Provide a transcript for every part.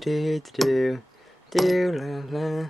do do do la la.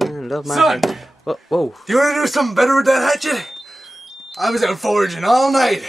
I love my Son! Whoa, whoa. Do you want to do something better with that hatchet? I was out foraging all night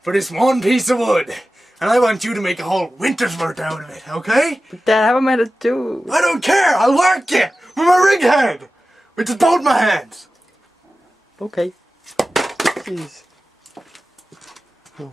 for this one piece of wood. And I want you to make a whole winter's worth out of it, okay? Dad, how am I to do? I don't care, I'll work you with my rig hand. With just both my hands. Okay. Jeez. Oh.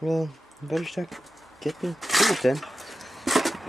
Well, better start get me it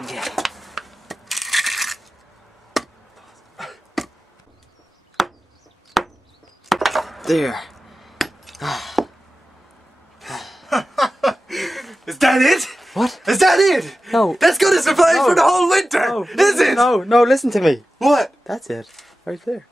then. There. Is that it? What? Is that it? No. That's gonna supply No. for the whole winter, No. is it? No, no, listen to me. What? That's it. Right there.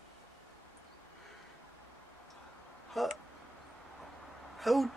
How?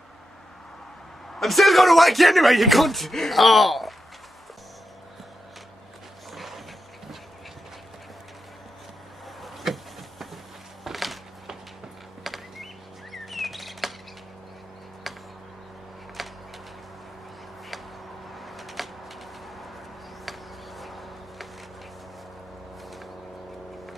I'm still gonna whack you anyway, you cunt! Oh.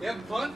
You having fun?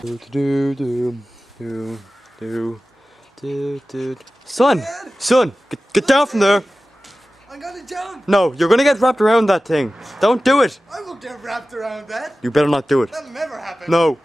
Do do do do do do do. Son, son, get, get down from there. I got it down! No, you're gonna get wrapped around that thing. Don't do it. I will get wrapped around that. You better not do it. That'll never happen. No.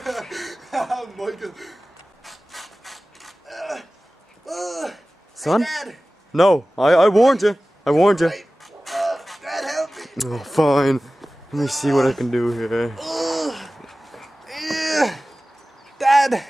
oh, Michael. Uh, uh, Son? Dad. No, I, I warned you. I warned you. Uh, Dad, help me. Oh, fine. Let me see what I can do here. Yeah. Dad,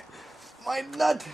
my nut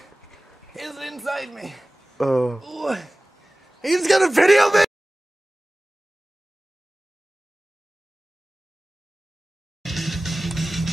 is inside me. Oh. Ooh. He's gonna video me.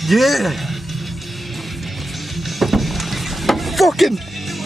Yeah. Fucking.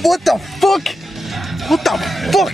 What the fuck? What the fuck?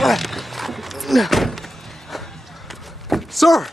What? Sir.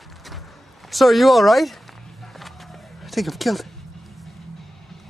Sir, are you alright? I think I'm killed.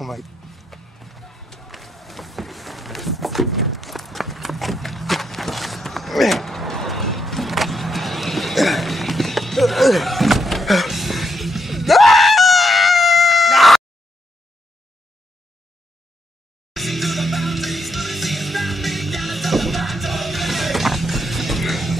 Oh my.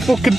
Fucking.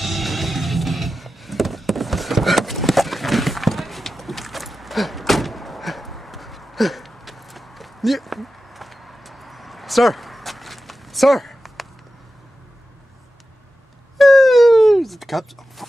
Yeah. Sir. Sir. Is it the cops? Fuck.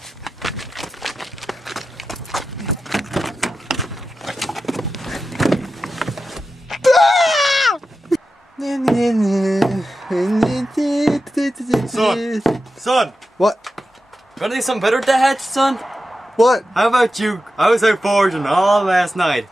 Ah! Son. Son, What? wanna do some better hatch, son? What? How about you? I was out foraging all last night.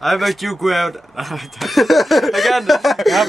How about you go out again?